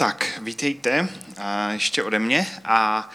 Tak, vítejte ještě ode mě a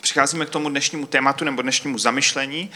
přicházíme k tomu dnešnímu tématu nebo dnešnímu zamyšlení,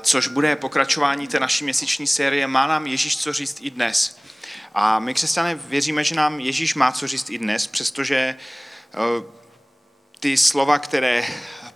což bude pokračování té naší měsíční série Má nám Ježíš co říct i dnes. A my křesťané věříme, že nám Ježíš má co říct i dnes, přestože ty slova, které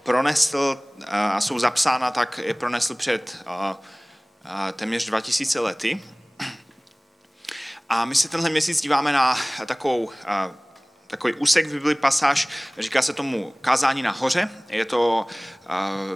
pronesl a jsou zapsána, tak je pronesl před téměř 2000 lety. A my se tenhle měsíc díváme na takovou, takový úsek v Bibli, pasáž, říká se tomu kázání na hoře. Je to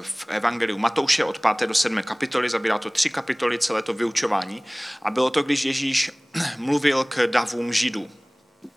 v Evangeliu Matouše od 5. do 7. kapitoly, zabírá to tři kapitoly, celé to vyučování. A bylo to, když Ježíš mluvil k davům židů,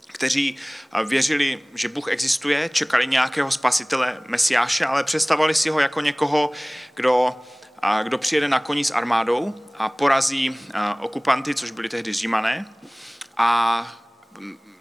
kteří věřili, že Bůh existuje, čekali nějakého spasitele, mesiáše, ale představovali si ho jako někoho, kdo a kdo přijede na koni s armádou a porazí okupanty, což byli tehdy římané, a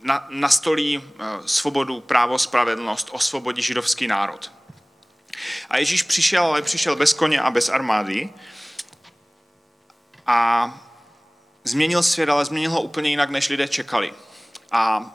na, nastolí svobodu, právo, spravedlnost, osvobodí židovský národ. A Ježíš přišel, ale přišel bez koně a bez armády a změnil svět, ale změnil ho úplně jinak, než lidé čekali. A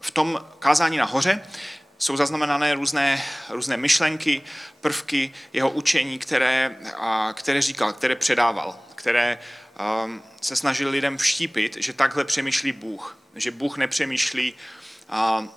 v tom kázání na hoře jsou zaznamenané různé, různé myšlenky, prvky jeho učení, které, které říkal, které předával, které um, se snažil lidem vštípit, že takhle přemýšlí Bůh, že Bůh nepřemýšlí a,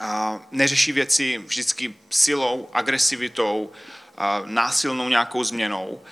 a neřeší věci vždycky silou, agresivitou, a, násilnou nějakou změnou,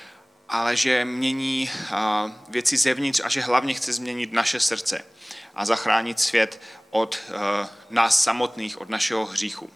ale že mění a, věci zevnitř a že hlavně chce změnit naše srdce a zachránit svět od uh, nás samotných, od našeho hříchu,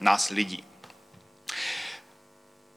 nás lidí.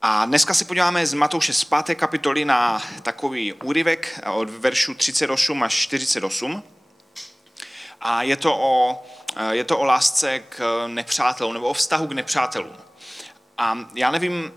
A dneska se podíváme z Matouše z 5. kapitoly na takový úryvek od veršu 38 až 48. A je to o, eh, je to o lásce k nepřátelům, nebo o vztahu k nepřátelům. A já nevím,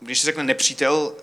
když se řekne nepřítel,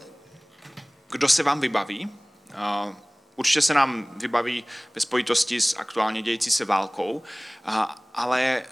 kdo se vám vybaví. Určitě se nám vybaví ve spojitosti s aktuálně dějící se válkou, ale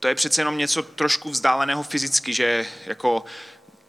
to je přece jenom něco trošku vzdáleného fyzicky, že jako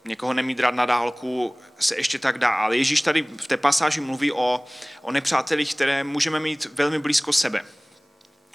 někoho nemít rád na dálku se ještě tak dá. Ale Ježíš tady v té pasáži mluví o, o nepřátelích, které můžeme mít velmi blízko sebe.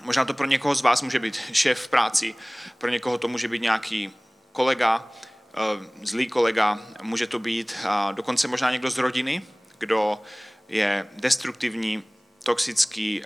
Možná to pro někoho z vás může být šéf v práci, pro někoho to může být nějaký kolega, eh, zlý kolega, může to být dokonce možná někdo z rodiny, kdo je destruktivní, toxický,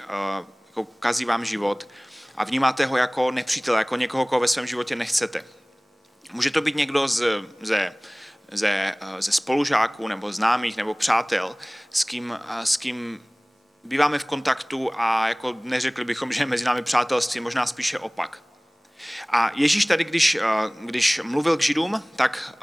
jako kazí vám život a vnímáte ho jako nepřítele, jako někoho, koho ve svém životě nechcete. Může to být někdo z, ze, ze, ze spolužáků nebo známých nebo přátel, s kým, s kým býváme v kontaktu a jako neřekli bychom, že je mezi námi přátelství, možná spíše opak. A Ježíš tady, když, když mluvil k Židům, tak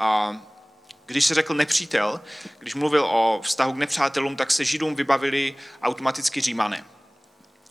když se řekl nepřítel, když mluvil o vztahu k nepřátelům, tak se Židům vybavili automaticky Římané.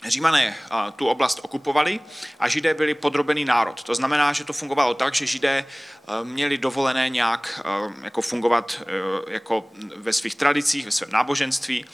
Římané tu oblast okupovali a Židé byli podrobený národ. To znamená, že to fungovalo tak, že Židé měli dovolené nějak jako fungovat jako ve svých tradicích, ve svém náboženství,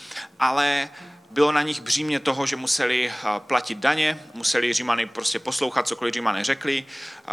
ale bylo na nich břímě toho, že museli platit daně, museli Římany prostě poslouchat, cokoliv Římané řekli.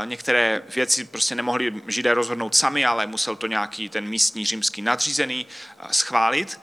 Některé věci prostě nemohli Židé rozhodnout sami, ale musel to nějaký ten místní římský nadřízený schválit.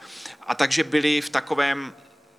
A takže byli v takovém,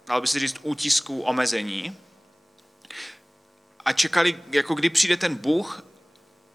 dalo by se říct, útisku omezení. A čekali, jako kdy přijde ten Bůh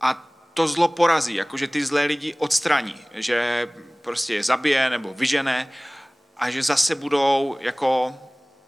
a to zlo porazí, jakože ty zlé lidi odstraní, že prostě je zabije nebo vyžene a že zase budou jako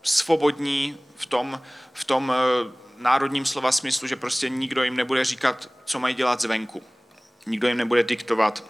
svobodní v tom, v tom eh, národním slova smyslu, že prostě nikdo jim nebude říkat, co mají dělat zvenku. Nikdo jim nebude diktovat,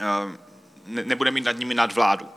eh, nebude mít nad nimi nadvládu.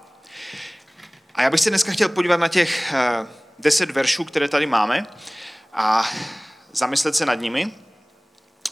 A já bych se dneska chtěl podívat na těch eh, deset veršů, které tady máme a zamyslet se nad nimi.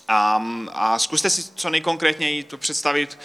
A, a zkuste si co nejkonkrétněji to představit,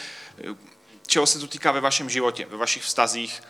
čeho se to týká ve vašem životě, ve vašich vztazích,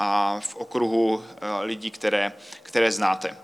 a v okruhu eh, lidí, které, které znáte.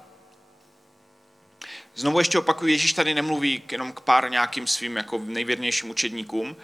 Znovu ještě opakuju, Ježíš tady nemluví jenom k pár nějakým svým jako nejvěrnějším učedníkům,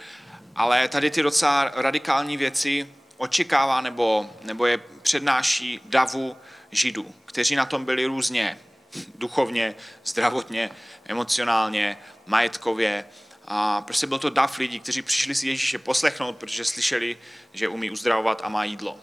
ale tady ty docela radikální věci očekává nebo, nebo je přednáší davu židů, kteří na tom byli různě duchovně, zdravotně, emocionálně, majetkově. A prostě byl to dav lidí, kteří přišli si Ježíše poslechnout, protože slyšeli, že umí uzdravovat a má jídlo.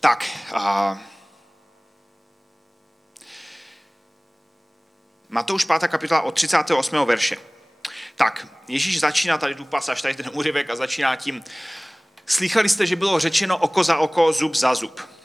Tak, a... Matouš 5. kapitola od 38. verše. Tak, Ježíš začíná tady tu pasáž, tady ten úryvek a začíná tím, slychali jste, že bylo řečeno oko za oko, zub za zub.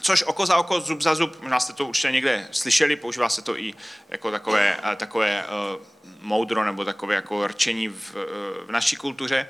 Což oko za oko, zub za zub, možná jste to určitě někde slyšeli, používá se to i jako takové, takové uh, moudro nebo takové jako rčení v, uh, v naší kultuře.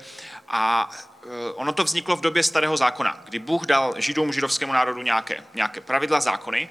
A uh, ono to vzniklo v době starého zákona, kdy Bůh dal židům, židovskému národu nějaké, nějaké pravidla, zákony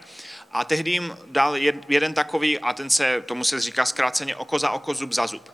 a tehdy jim dal jeden takový, a ten se, tomu se říká zkráceně oko za oko, zub za zub.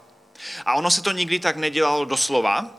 A ono se to nikdy tak nedělalo doslova,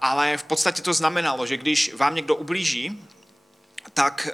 ale v podstatě to znamenalo, že když vám někdo ublíží, tak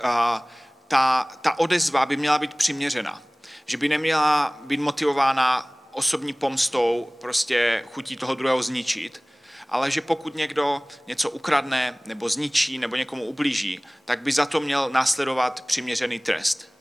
ta, ta odezva by měla být přiměřená. Že by neměla být motivována osobní pomstou, prostě chutí toho druhého zničit, ale že pokud někdo něco ukradne, nebo zničí, nebo někomu ublíží, tak by za to měl následovat přiměřený trest.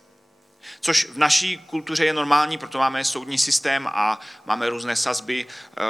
Což v naší kultuře je normální, proto máme soudní systém a máme různé sazby eh,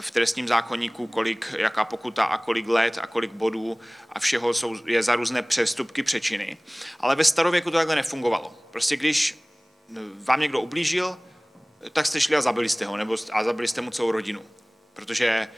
v trestním zákonníku, kolik, jaká pokuta a kolik let a kolik bodů a všeho jsou, je za různé přestupky, přečiny. Ale ve starověku to takhle nefungovalo. Prostě když vám někdo ublížil, tak jste šli a zabili jste ho, nebo a zabili jste mu celou rodinu. Protože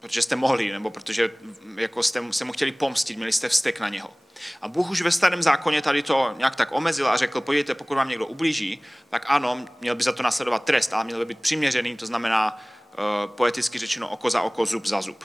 protože jste mohli, nebo protože jako jste se mu chtěli pomstit, měli jste vztek na něho. A Bůh už ve starém zákoně tady to nějak tak omezil a řekl, podívejte, pokud vám někdo ublíží, tak ano, měl by za to následovat trest, ale měl by být přiměřený, to znamená uh, poeticky řečeno oko za oko, zub za zub.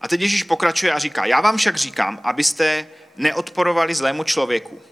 A teď Ježíš pokračuje a říká, já vám však říkám, abyste neodporovali zlému člověku.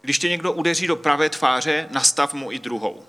Když tě někdo udeří do pravé tváře, nastav mu i druhou.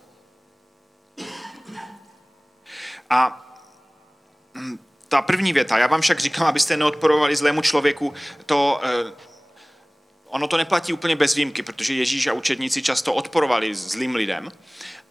A ta první věta, já vám však říkám, abyste neodporovali zlému člověku, to, eh, ono to neplatí úplně bez výjimky, protože Ježíš a učedníci často odporovali zlým lidem,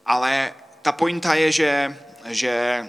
ale ta pointa je, že, že,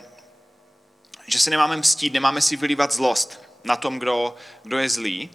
že se nemáme mstít, nemáme si vylívat zlost na tom, kdo, kdo je zlý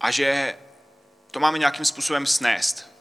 a že to máme nějakým způsobem snést.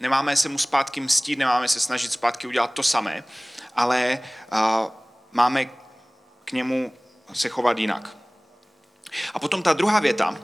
Nemáme se mu zpátky mstít, nemáme se snažit zpátky udělat to samé, ale uh, máme k němu se chovat jinak. A potom ta druhá věta,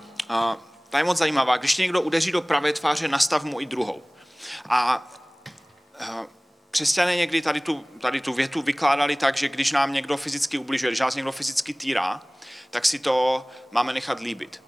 ta je moc zajímavá. Když tě někdo udeří do pravé tváře, nastav mu i druhou. A uh, křesťané někdy tady tu, tady tu větu vykládali tak, že když nám někdo fyzicky ubližuje, když nás někdo fyzicky týrá, tak si to máme nechat líbit.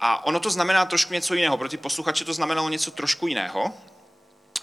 A ono to znamená trošku něco jiného. Pro ty posluchače to znamenalo něco trošku jiného.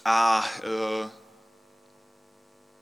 A e,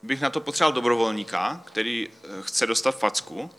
bych na to potřeboval dobrovolníka, který e, chce dostat facku.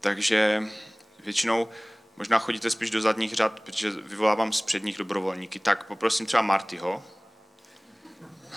Takže většinou možná chodíte spíš do zadních řad, protože vyvolávám z předních dobrovolníky. Tak poprosím třeba Martyho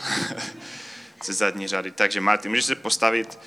ze zadní řady. Takže Marty, můžeš se postavit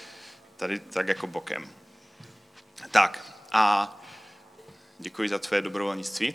tady tak jako bokem. Tak a děkuji za tvé dobrovolnictví.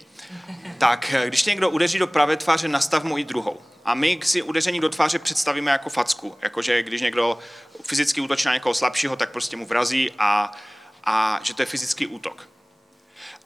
Tak, eh, když tě někdo udeří do pravé tváře, nastav mu i druhou. A my si udeření do tváře představíme jako facku. Jakože když někdo fyzicky útočí na někoho slabšího, tak prostě mu vrazí a, a že to je fyzický útok.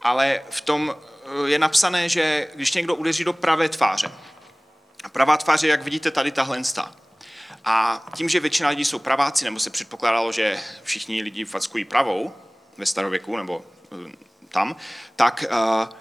Ale v tom eh, je napsané, že když někdo udeří do pravé tváře, a pravá tváře, jak vidíte tady tahle A tím, že většina lidí jsou praváci, nebo se předpokládalo, že všichni lidi fackují pravou ve starověku, nebo eh, tam, tak eh,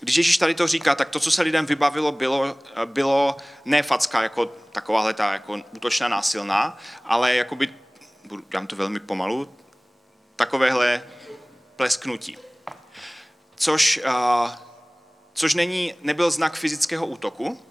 když Ježíš tady to říká, tak to, co se lidem vybavilo, bylo, eh, bylo ne facka jako takováhle ta jako útočná násilná, ale jakoby, dám to velmi pomalu, takovéhle plesknutí. Což, uh, což není, nebyl znak fyzického útoku,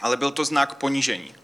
ale byl to znak ponížení.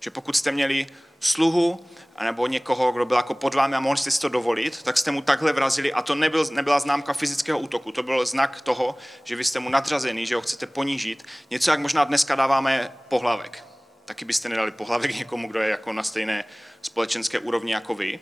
Že pokud jste měli sluhu nebo někoho, kdo byl jako pod vámi a mohli jste si to dovolit, tak jste mu takhle vrazili a to nebyl, nebyla známka fyzického útoku, to byl znak toho, že vy jste mu nadřazený, že ho chcete ponížit. Něco, jak možná dneska dáváme pohlavek. Taky byste nedali pohlavek někomu, kdo je jako na stejné společenské úrovni jako vy.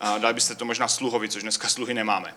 A dali byste to možná sluhovi, což dneska sluhy nemáme.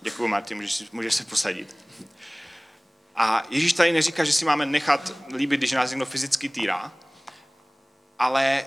Děkuji, Martin, můžeš, můžeš se posadit. A Ježíš tady neříká, že si máme nechat líbit, když nás někdo fyzicky týrá, ale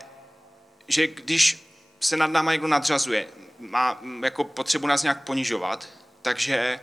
že když se nad náma někdo nadřazuje, má jako potřebu nás nějak ponižovat, takže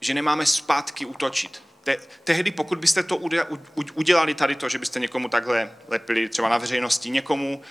že nemáme zpátky útočit. Te, tehdy, pokud byste to udělali tady to, že byste někomu takhle lepili třeba na veřejnosti, někomu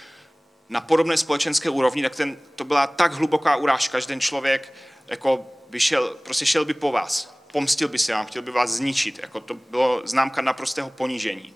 na podobné společenské úrovni, tak ten, to byla tak hluboká urážka, že ten člověk jako by šel, prostě šel by po vás, pomstil by se vám, chtěl by vás zničit. Jako to bylo známka naprostého ponížení.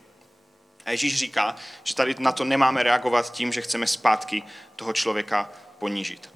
A Ježíš říká, že tady na to nemáme reagovat tím, že chceme zpátky toho člověka ponížit.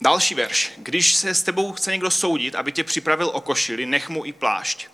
Další verš. Když se s tebou chce někdo soudit, aby tě připravil o košili, nech mu i plášť.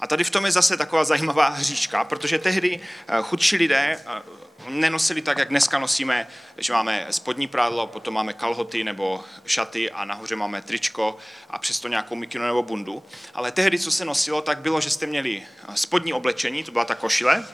A tady v tom je zase taková zajímavá hříčka, protože tehdy eh, chudší lidé eh, nenosili tak, jak dneska nosíme, že máme spodní prádlo, potom máme kalhoty nebo šaty a nahoře máme tričko a přesto nějakou mikinu nebo bundu. Ale tehdy, co se nosilo, tak bylo, že jste měli eh, spodní oblečení, to byla ta košile,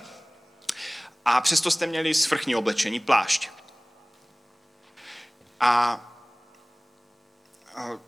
a přesto jste měli svrchní oblečení, plášť. A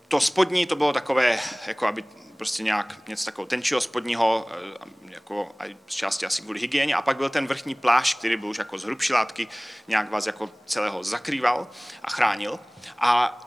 to spodní to bylo takové, jako aby prostě nějak něco takového tenčího spodního, eh, jako z části asi kvůli hygieně. A pak byl ten vrchní plášť, který byl už jako z hrubší látky, nějak vás jako celého zakrýval a chránil. A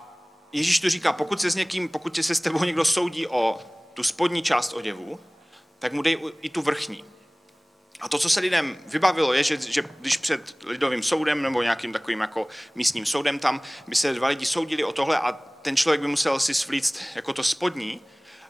Ježíš tu říká, pokud se s někým, pokud se s tebou někdo soudí o tu spodní část oděvu, tak mu dej i tu vrchní. A to, co se lidem vybavilo, je, že, že když před lidovým soudem nebo nějakým takovým jako místním soudem tam by se dva lidi soudili o tohle a ten člověk by musel si svlíct jako to spodní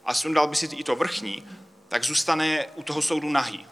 a sundal by si i to vrchní, tak zůstane u toho soudu nahý.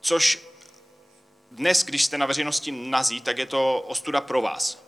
Což dnes, když jste na veřejnosti nazí, tak je to ostuda pro vás.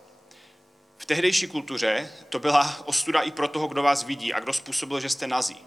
V tehdejší kultuře to byla ostuda i pro toho, kdo vás vidí a kdo způsobil, že jste nazí.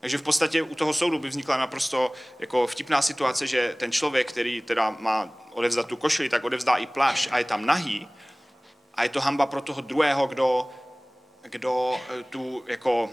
Takže v podstatě u toho soudu by vznikla naprosto jako vtipná situace, že ten člověk, který teda má odevzdat tu košili, tak odevzdá i plášť a je tam nahý. A je to hamba pro toho druhého, kdo, kdo, eh, tu, jako,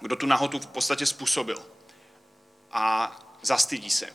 kdo tu nahotu v podstatě způsobil. A zastydí se.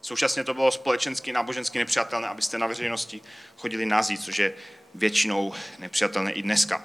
Současně to bylo společensky, nábožensky nepřijatelné, abyste na veřejnosti chodili nazí, což je většinou nepřijatelné i dneska.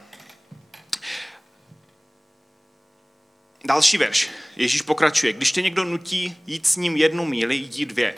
Další verš. Ježíš pokračuje. Když tě někdo nutí jít s ním jednu míli, jdi dvě.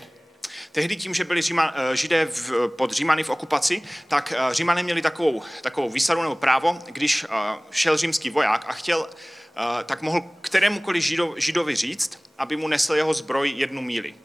Tehdy tím, že byli Říma, eh, židé v, pod Římany v okupaci, tak eh, Římané měli takovou, takovou výsadu nebo právo, když eh, šel římský voják a chtěl, tak mohl kterémukoliv žido, židovi říct, aby mu nesl jeho zbroj jednu míli.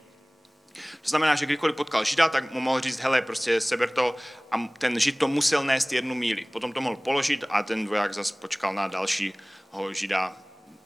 To znamená, že kdykoliv potkal žida, tak mu mohl říct, hele, prostě seber to a ten žid to musel nést jednu míli. Potom to mohl položit a ten voják zase počkal na dalšího žida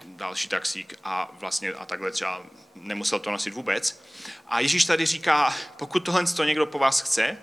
další taxík a vlastně a takhle třeba nemusel to nosit vůbec. A Ježíš tady říká, pokud tohle to někdo po vás chce,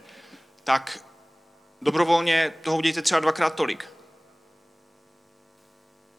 tak dobrovolně toho udějte třeba dvakrát tolik.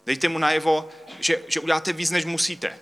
Dejte mu najevo, že, že uděláte víc, než musíte.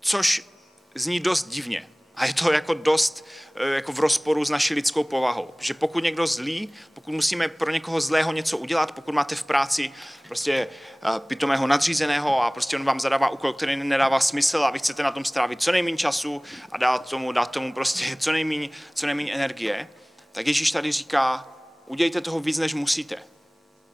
Což zní dost divně. A je to jako dost eh, jako v rozporu s naší lidskou povahou. Že pokud někdo zlý, pokud musíme pro někoho zlého něco udělat, pokud máte v práci prostě eh, pitomého nadřízeného a prostě on vám zadává úkol, který nedává smysl a vy chcete na tom strávit co nejméně času a dát tomu, dát tomu prostě co nejméně, co energie, tak Ježíš tady říká, udělejte toho víc, než musíte.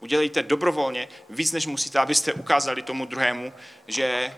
Udělejte dobrovolně víc, než musíte, abyste ukázali tomu druhému, že,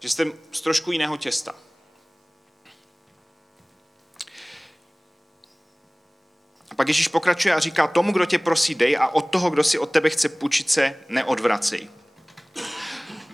že jste z trošku jiného těsta. A pak Ježíš pokračuje a říká, tomu, kdo tě prosí, dej a od toho, kdo si od tebe chce půjčit se, neodvracej.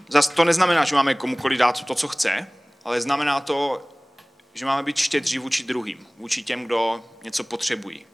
Zas to neznamená, že máme komukoliv dát to, co chce, ale znamená to, že máme být štědří vůči druhým, vůči těm, kdo něco potřebují.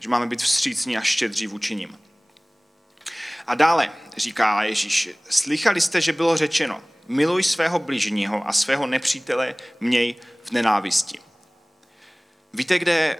Že máme být vstřícní a štědří vůči nim. A dále říká Ježíš, slychali jste, že bylo řečeno, miluj svého bližního a svého nepřítele měj v nenávisti. Víte, kde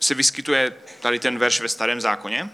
se vyskytuje tady ten verš ve starém zákoně?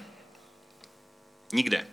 Nikde.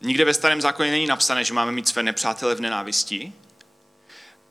Nikde ve starém zákoně není napsané, že máme mít své nepřátele v nenávisti,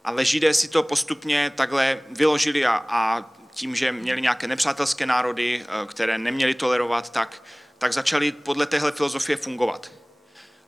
ale židé si to postupně takhle vyložili a, a tím, že měli nějaké nepřátelské národy, eh, které neměli tolerovat, tak, tak začali podle téhle filozofie fungovat.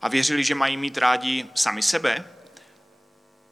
A věřili, že mají mít rádi sami sebe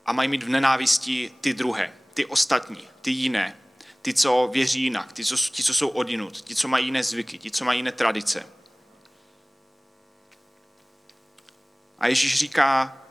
a mají mít v nenávisti ty druhé, ty ostatní, ty jiné, ty, co věří jinak, ty, co, ti, co jsou odinut, ti, co mají jiné zvyky, ti, co mají jiné tradice. A Ježíš říká,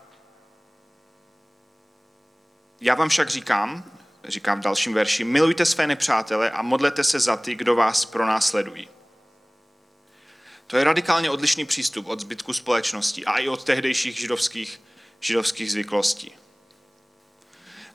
já vám však říkám, říkám v dalším verši, milujte své nepřátele a modlete se za ty, kdo vás pronásledují. To je radikálně odlišný přístup od zbytku společnosti a i od tehdejších židovských, židovských zvyklostí.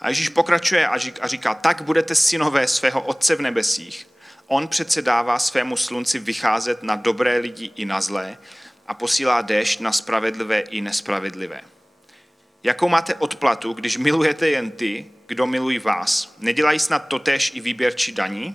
A Ježíš pokračuje a říká, tak budete synové svého Otce v nebesích. On přece dává svému slunci vycházet na dobré lidi i na zlé a posílá déšť na spravedlivé i nespravedlivé. Jakou máte odplatu, když milujete jen ty, kdo milují vás? Nedělají snad totéž i výběrčí daní?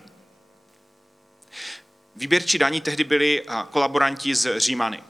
Výběrčí daní tehdy byli kolaboranti z Římany.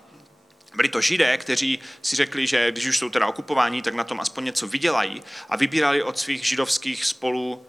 Byli to židé, kteří si řekli, že když už jsou teda okupováni, tak na tom aspoň něco vydělají a vybírali od svých židovských spolu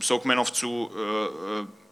soukmenovců eh, eh,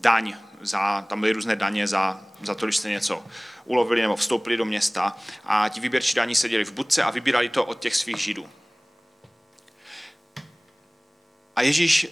daň, za, tam byly různé daně za, za to, když se něco ulovili nebo vstoupili do města a ti výběrčí daní seděli v budce a vybírali to od těch svých židů. A Ježíš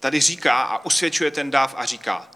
tady říká a usvědčuje ten dáv a říká,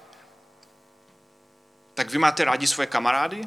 tak vy máte rádi svoje kamarády?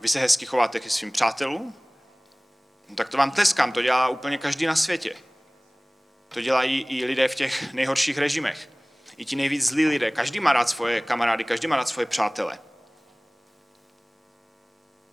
Vy se hezky chováte ke svým přátelům? No, tak to vám tleskám, to dělá úplně každý na světě. To dělají i lidé v těch nejhorších režimech. I ti nejvíc zlí lidé. Každý má rád svoje kamarády, každý má rád svoje přátele.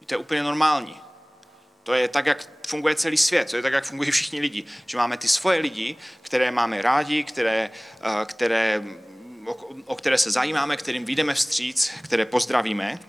I to je úplně normální. To je tak, jak funguje celý svět, to je tak, jak fungují všichni lidi. Že máme ty svoje lidi, které máme rádi, které, eh, které, o, o které se zajímáme, kterým vyjdeme vstříc, které pozdravíme.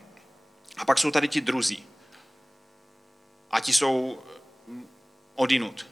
A pak jsou tady ti druzí. A ti jsou odinut.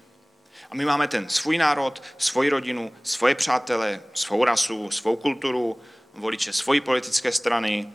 A my máme ten svůj národ, svoji rodinu, svoje přátele, svou rasu, svou kulturu, voliče svojí politické strany,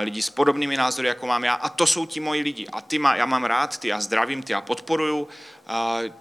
lidi s podobnými názory, jako mám já. A to jsou ti moji lidi. A ty má, já mám rád, ty já zdravím, ty já podporuju,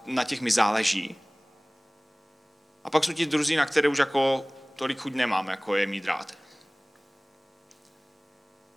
na těch mi záleží. A pak jsou ti druzí, na které už jako tolik chuť nemám, jako je mít rád.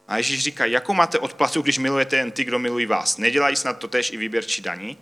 A Ježíš říká, jakou máte odplatu, když milujete jen ty, kdo milují vás? Nedělají snad to tež i výběrčí daní?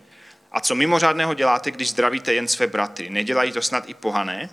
A co mimořádného děláte, když zdravíte jen své bratry? Nedělají to snad i pohané?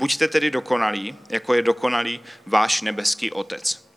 Buďte tedy dokonalí, jako je dokonalý váš nebeský otec.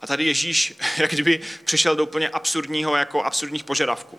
A tady Ježíš, jak kdyby přišel do úplně absurdního, jako absurdních požadavků.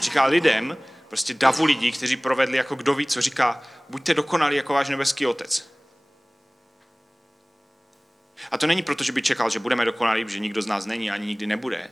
Říká lidem, prostě davu lidí, kteří provedli jako kdo ví, co říká, buďte dokonalí jako váš nebeský otec. A to není proto, že by čekal, že budeme dokonalí, že nikdo z nás není ani nikdy nebude.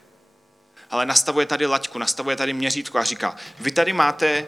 Ale nastavuje tady laťku, nastavuje tady měřítko a říká, vy tady máte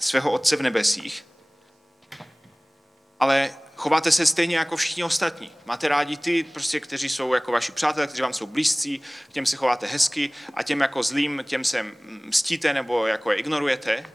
svého otce v nebesích, ale chováte se stejně jako všichni ostatní. Máte rádi ty, prostě, kteří jsou jako vaši přátelé, kteří vám jsou blízcí, k těm se chováte hezky a těm jako zlým, těm se mstíte nebo jako je ignorujete.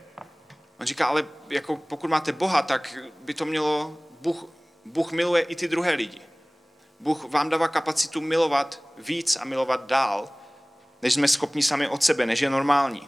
On říká, ale jako pokud máte Boha, tak by to mělo, Bůh, Bůh miluje i ty druhé lidi. Bůh vám dává kapacitu milovat víc a milovat dál, než jsme schopni sami od sebe, než je normální.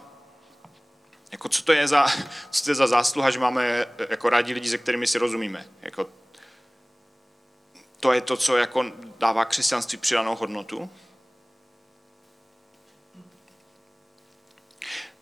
Jako co to je za, co to je za zásluha, že máme jako rádi lidi, se kterými si rozumíme. Jako, to je to, co jako dává křesťanství přidanou hodnotu.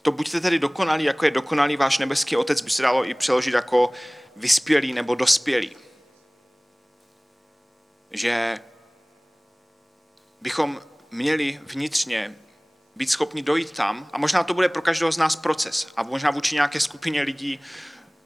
To buďte tedy dokonalí, jako je dokonalý váš nebeský otec, by se dalo i přeložit jako vyspělý nebo dospělý. Že bychom měli vnitřně být schopni dojít tam, a možná to bude pro každého z nás proces, a možná vůči nějaké skupině lidí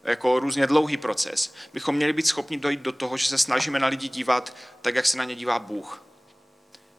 jako různě dlouhý proces, bychom měli být schopni dojít do toho, že se snažíme na lidi dívat tak, jak se na ně dívá Bůh.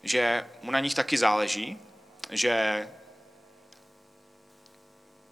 Že mu na nich taky záleží, že,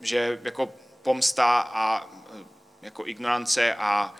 že jako pomsta a jako ignorance a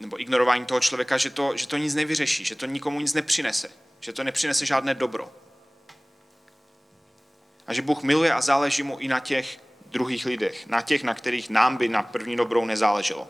nebo ignorování toho člověka, že to, že to nic nevyřeší, že to nikomu nic nepřinese, že to nepřinese žádné dobro. A že Bůh miluje a záleží mu i na těch druhých lidech, na těch, na kterých nám by na první dobrou nezáleželo.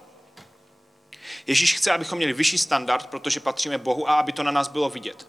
Ježíš chce, abychom měli vyšší standard, protože patříme Bohu a aby to na nás bylo vidět.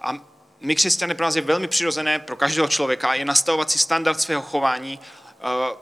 A my křesťané pro nás je velmi přirozené pro každého člověka je nastavovat si standard svého chování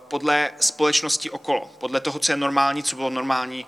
podle společnosti okolo, podle toho, co je normální, co bylo normální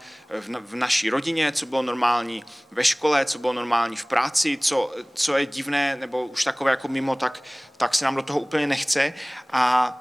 v naší rodině, co bylo normální ve škole, co bylo normální v práci, co, co je divné nebo už takové jako mimo, tak, tak se nám do toho úplně nechce. A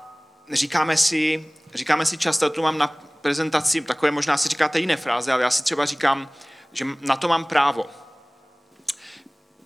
říkáme si, říkáme si často, tu mám na prezentaci, takové možná si říkáte jiné fráze, ale já si třeba říkám, že na to mám právo.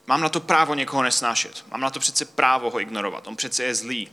Mám na to právo někoho nesnášet. Mám na to přece právo ho ignorovat. On přece je zlý.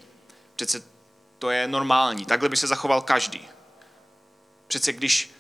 Přece to je normální. Takhle by se zachoval každý. Přece když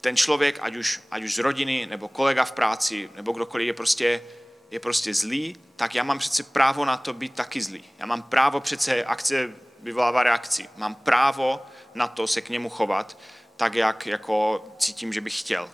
ten člověk, ať už, ať už z rodiny, nebo kolega v práci, nebo kdokoliv je prostě je prostě zlý, tak já mám přece právo na to být taky zlý. Já mám právo přece, akce vyvolává reakci. Mám právo na to se k němu chovat tak, jak jako cítím, že bych chtěl.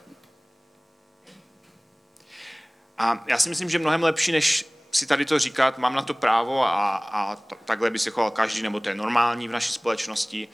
A já si myslím, že mnohem lepší, než si tady to říkat, mám na to právo a, a takhle by se choval každý, nebo to je normální v naší společnosti,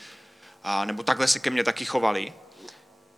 a, nebo takhle se ke mně taky chovali.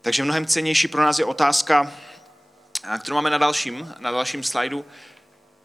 Takže mnohem cenější pro nás je otázka, kterou máme na dalším, na dalším slajdu.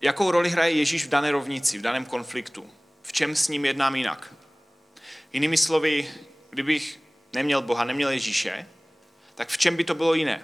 Jakou roli hraje Ježíš v dané rovnici, v daném konfliktu? V čem s ním jednám jinak? Jinými slovy, kdybych neměl Boha, neměl Ježíše, tak v čem by to bylo jiné?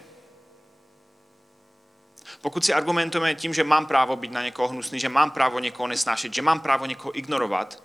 Pokud si argumentujeme tím, že mám právo být na někoho hnusný, že mám právo někoho nesnášet, že mám právo někoho ignorovat,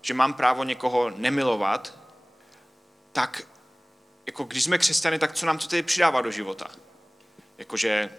že mám právo někoho nemilovat, tak jako když jsme křesťany, tak co nám to tedy přidává do života? Jakože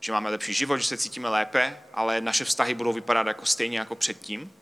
že máme lepší život, že se cítíme lépe, ale naše vztahy budou vypadat jako stejně jako předtím.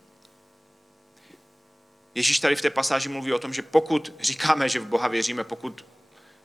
Ježíš tady v té pasáži mluví o tom, že pokud říkáme, že v Boha věříme, pokud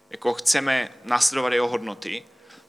jako chceme následovat jeho hodnoty,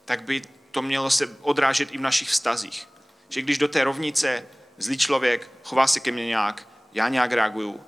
tak by to mělo se odrážet i v našich vztazích. Že když do té rovnice zlý člověk chová se ke mně nějak, já nějak reaguju,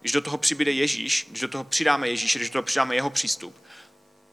když do toho přibude Ježíš, když do toho přidáme Ježíš, když do toho přidáme jeho přístup,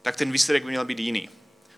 tak ten výsledek by měl být jiný.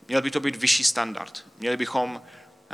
Měl by to být vyšší standard. Měli bychom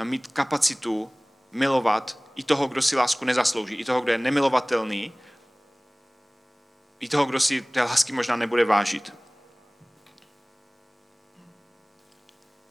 mít kapacitu milovat i toho, kdo si lásku nezaslouží, i toho, kdo je nemilovatelný, i toho, kdo si té lásky možná nebude vážit.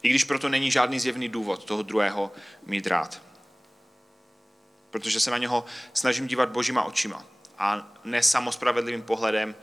I když proto není žádný zjevný důvod toho druhého mít rád. Protože se na něho snažím dívat božíma očima a ne samospravedlivým pohledem,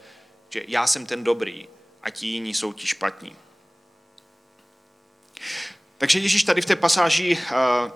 že já jsem ten dobrý a ti jiní jsou ti špatní. Takže Ježíš tady v té pasáži eh,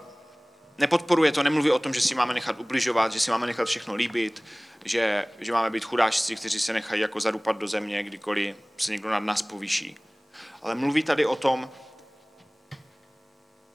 nepodporuje to, nemluví o tom, že si máme nechat ubližovat, že si máme nechat všechno líbit, že, že máme být chudáčci, kteří se nechají jako zadupat do země, kdykoliv se někdo nad nás povýší. Ale mluví tady o tom,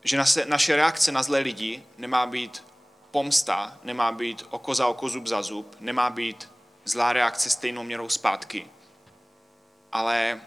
že naše reakce na zlé lidi nemá být pomsta, nemá být oko za oko, zub za zub, nemá být zlá reakce stejnou měrou zpátky. Ale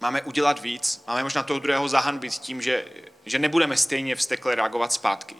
máme udělat víc, máme možná toho druhého zahanbit tím, že, že nebudeme stejně vstekle reagovat zpátky.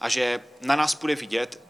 A že na nás bude vidět,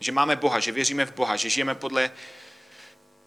že máme Boha, že věříme v Boha, že žijeme podle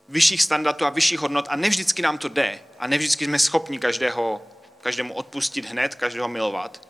vyšších standardů a vyšších hodnot a nevždycky nám to jde a nevždycky jsme schopni každého, každému odpustit hned, každého milovat,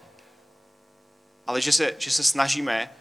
ale že se, že se snažíme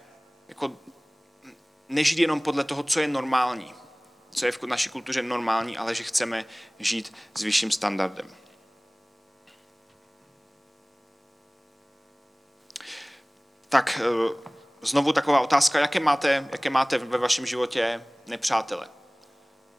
jako nežít jenom podle toho, co je normální, co je v naší kultuře normální, ale že chceme žít s vyšším standardem. Tak eh, znovu taková otázka, jaké máte, jaké máte ve vašem životě nepřátele?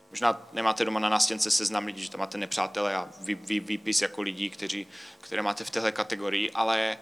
Možná nemáte doma na nástěnce seznam lidí, že tam máte nepřátele a vy, vy, výpis jako lidí, kteří, které máte v téhle kategorii, ale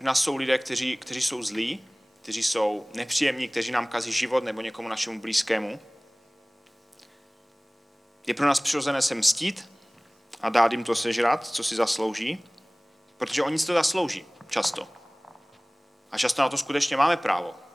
nás jsou lidé, kteří, kteří jsou zlí, kteří jsou nepříjemní, kteří nám kazí život nebo někomu našemu blízkému. Je pro nás přirozené se mstít a dát jim to sežrat, co si zaslouží, protože oni si to zaslouží často. A často na to skutečně máme právo.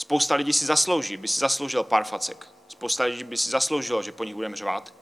Spousta lidí si zaslouží, by si zasloužil pár facek. Spousta lidí by si zasloužilo, že po nich budeme řvát.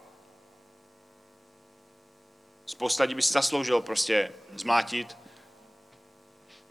Spousta lidí by si zasloužilo prostě zmátit,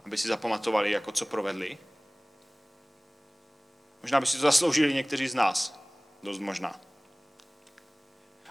aby si zapamatovali, jako co provedli. Možná by si to zasloužili někteří z nás. Dost možná.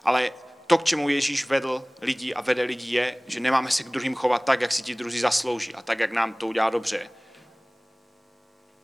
Ale to, k čemu Ježíš vedl lidi a vede lidi, je, že nemáme se k druhým chovat tak, jak si ti druzí zaslouží a tak, jak nám to udělá dobře.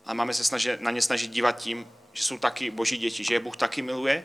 Ale máme se snažit, na ně snažit dívat tím, že jsou taky boží děti, že je Bůh taky miluje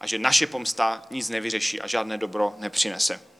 a že naše pomsta nic nevyřeší a žádné dobro nepřinese.